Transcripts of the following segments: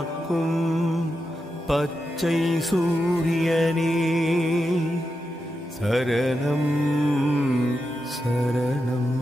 காக்கும் பச்சை சூரியனே. சரணம் சரணம்.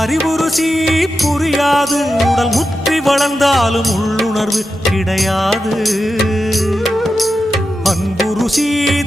அறிவுருசி புரியாது. உடல் முற்றி வளர்ந்தாலும் உள்ளுணர்வு கிடையாது. அன்பு ருசி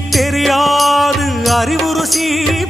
தெரியாது அறிவுருசி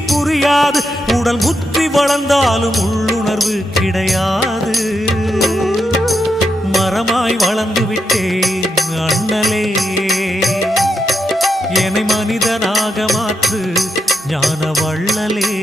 புரியாது. உடல் முற்றி வளர்ந்தாலும் உள்ளுணர்வு கிடையாது. மரமாய் வளர்ந்து விட்டேன் அண்ணலே. என்னை மனிதனாக மாற்று ஞான வள்ளலே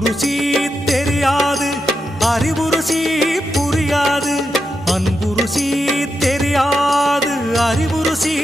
ருசி தெரியாது அறிவு ருசி புரியாது. அன்பு ருசி தெரியாது அறிவு ருசி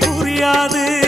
புரியாது.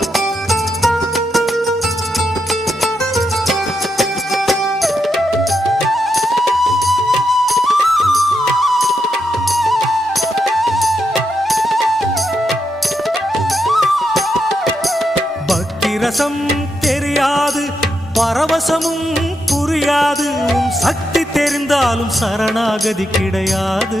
ரசம் தெரியாது பரவசமும் புரியாது. உன் சக்தி தெரிந்தாலும் சரணாகதி கிடையாது.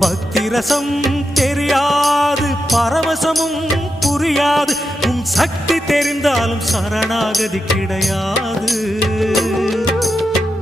பக்தி ரசம் தெரியாது பரவசமும் புரியாது. உன் சக்தி தெரிந்தாலும் சரணாகதி கிடையாது.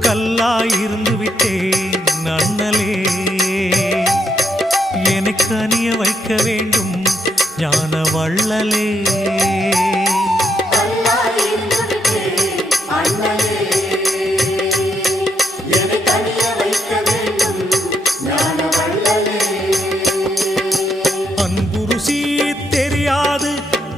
கல்லாயிருந்து விட்டேன் அண்ணலே எனக்கு அணிய வைக்க வேண்டும் ஞான வள்ளலே.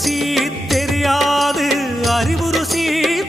ருசி தெரியாது அறிவு ருசி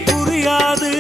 புரியாது.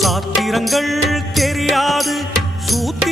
சாத்திரங்கள் தெரியாது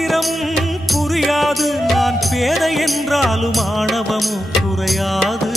ஆயிரமும் புரியாது. நான் பேதை என்றாலும் ஆணவமும் குறையாது.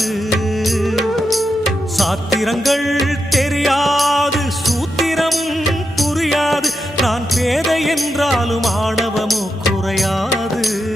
சாத்திரங்கள் தெரியாது சூத்திரம் புரியாது. நான் பேதை என்றாலும் ஆணவமும் குறையாது.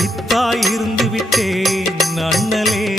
இத்தாய் விட்டேன் அண்ணலே.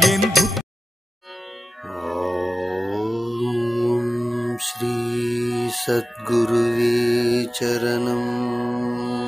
என் ஸ்ரீ सद्गुरुवे चरणम्